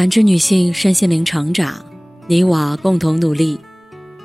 感知女性身心灵成长，你我共同努力。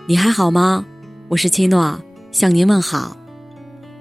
你还好吗？我是七诺，向您问好。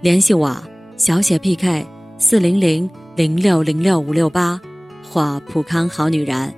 联系我小写 PK 四零零零六零六五六八或普康好女人。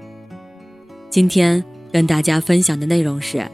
今天跟大家分享的内容是：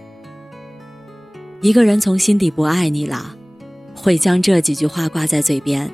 一个人从心底不爱你了，会将这几句话挂在嘴边。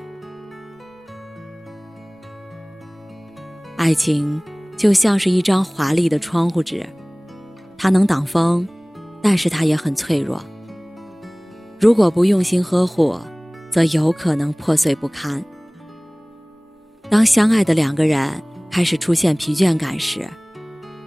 爱情。就像是一张华丽的窗户纸，它能挡风，但是它也很脆弱。如果不用心呵护，则有可能破碎不堪。当相爱的两个人开始出现疲倦感时，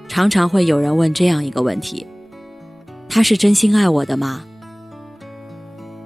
常常会有人问这样一个问题：他是真心爱我的吗？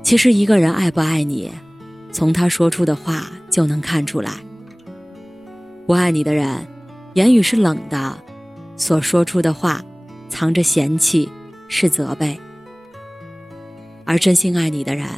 其实，一个人爱不爱你，从他说出的话就能看出来。不爱你的人。言语是冷的，所说出的话藏着嫌弃，是责备；而真心爱你的人，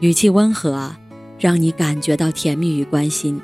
语气温和，让你感觉到甜蜜与关心。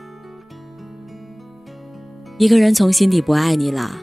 一个人从心底不爱你了，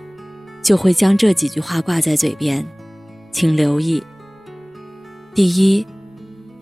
就会将这几句话挂在嘴边，请留意。第一，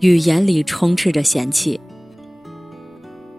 语言里充斥着嫌弃。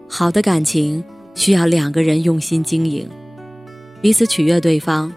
好的感情需要两个人用心经营。彼此取悦对方，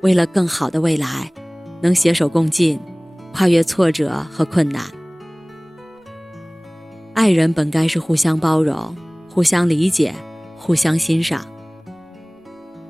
为了更好的未来，能携手共进，跨越挫折和困难。爱人本该是互相包容、互相理解、互相欣赏。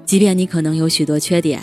即便你可能有许多缺点，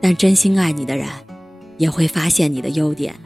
但真心爱你的人，也会发现你的优点。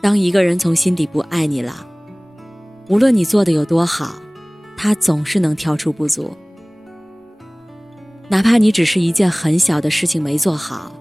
当一个人从心底不爱你了，无论你做的有多好，他总是能挑出不足。哪怕你只是一件很小的事情没做好，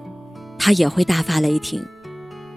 他也会大发雷霆，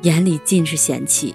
眼里尽是嫌弃，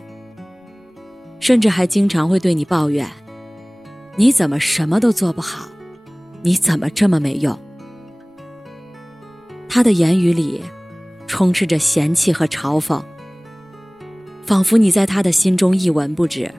甚至还经常会对你抱怨：“你怎么什么都做不好？你怎么这么没用？”他的言语里充斥着嫌弃和嘲讽，仿佛你在他的心中一文不值。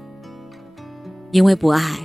因为不爱，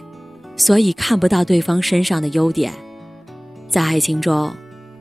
所以看不到对方身上的优点。在爱情中，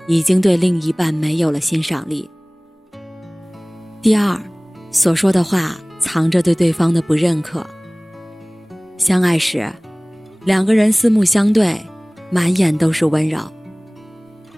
已经对另一半没有了欣赏力。第二，所说的话藏着对对方的不认可。相爱时，两个人四目相对，满眼都是温柔，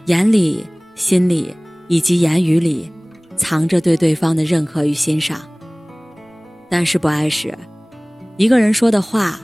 眼里、心里以及言语里，藏着对对方的认可与欣赏。但是不爱时，一个人说的话，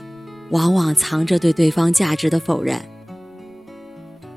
往往藏着对对方价值的否认。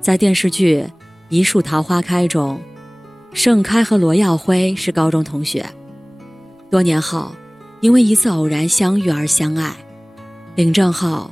在电视剧《一树桃花开》中，盛开和罗耀辉是高中同学。多年后，因为一次偶然相遇而相爱。领证后，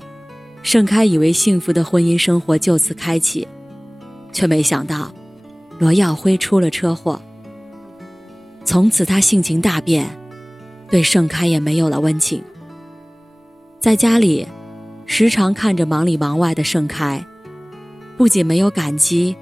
盛开以为幸福的婚姻生活就此开启，却没想到罗耀辉出了车祸。从此，他性情大变，对盛开也没有了温情。在家里，时常看着忙里忙外的盛开。不仅没有感激，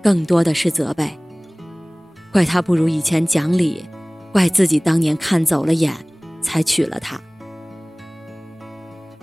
更多的是责备。怪他不如以前讲理，怪自己当年看走了眼，才娶了她。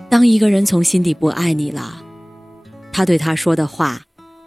当一个人从心底不爱你了，他对他说的话，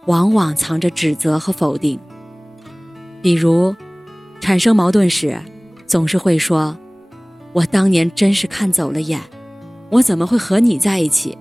往往藏着指责和否定。比如，产生矛盾时，总是会说：“我当年真是看走了眼，我怎么会和你在一起？”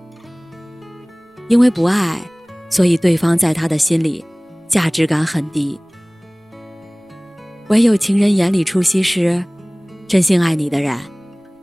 因为不爱。所以，对方在他的心里价值感很低。唯有情人眼里出西施，真心爱你的人，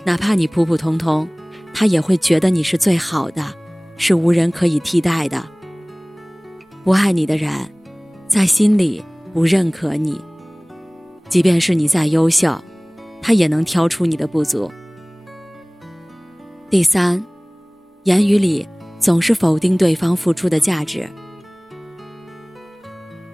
哪怕你普普通通，他也会觉得你是最好的，是无人可以替代的。不爱你的人，在心里不认可你，即便是你再优秀，他也能挑出你的不足。第三，言语里。总是否定对方付出的价值。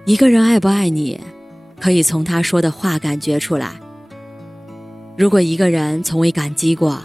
一个人爱不爱你，可以从他说的话感觉出来。如果一个人从未感激过，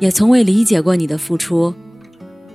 也从未理解过你的付出，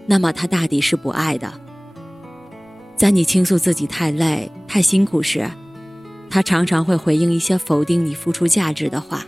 那么他大抵是不爱的。在你倾诉自己太累、太辛苦时，他常常会回应一些否定你付出价值的话，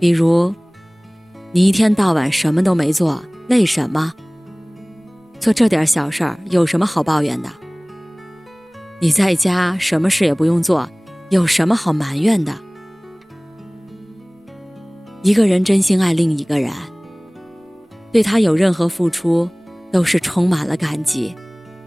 比如：“你一天到晚什么都没做，累什么？”做这点小事儿有什么好抱怨的？你在家什么事也不用做，有什么好埋怨的？一个人真心爱另一个人，对他有任何付出，都是充满了感激，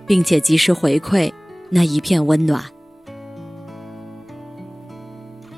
并且及时回馈那一片温暖。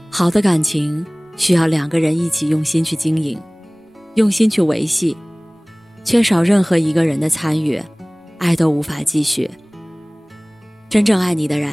好的感情需要两个人一起用心去经营，用心去维系，缺少任何一个人的参与，爱都无法继续。真正爱你的人，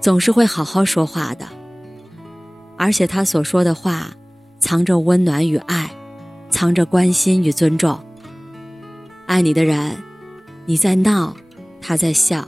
总是会好好说话的，而且他所说的话，藏着温暖与爱，藏着关心与尊重。爱你的人，你在闹，他在笑；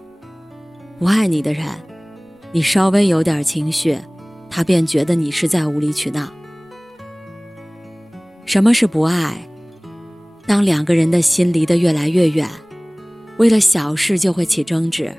不爱你的人，你稍微有点情绪。他便觉得你是在无理取闹。什么是不爱？当两个人的心离得越来越远，为了小事就会起争执，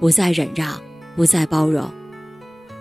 不再忍让，不再包容，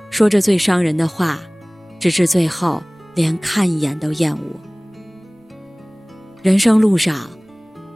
说着最伤人的话，直至最后连看一眼都厌恶。人生路上，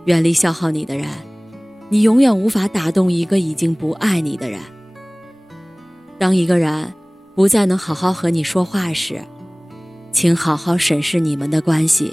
远离消耗你的人，你永远无法打动一个已经不爱你的人。当一个人。不再能好好和你说话时，请好好审视你们的关系，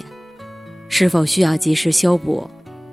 是否需要及时修补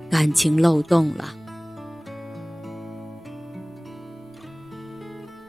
感情漏洞了。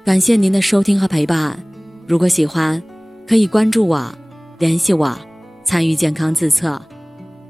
感谢您的收听和陪伴，如果喜欢，可以关注我，联系我，参与健康自测。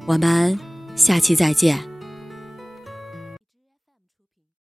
我们下期再见。